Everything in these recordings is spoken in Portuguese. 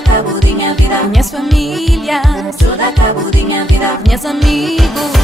acabou de minha é vida. Minhas famílias, tudo acabou de minha é vida. Minhas amigos.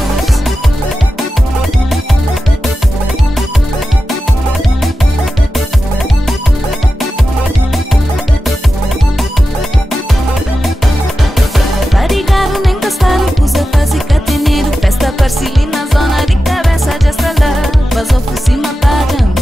Parcilina, zona de cabeça de estrada Vazou por cima da jamba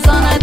sana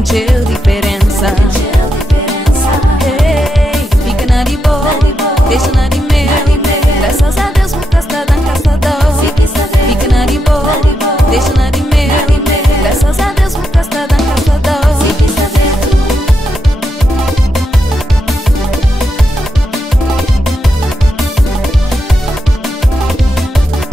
angel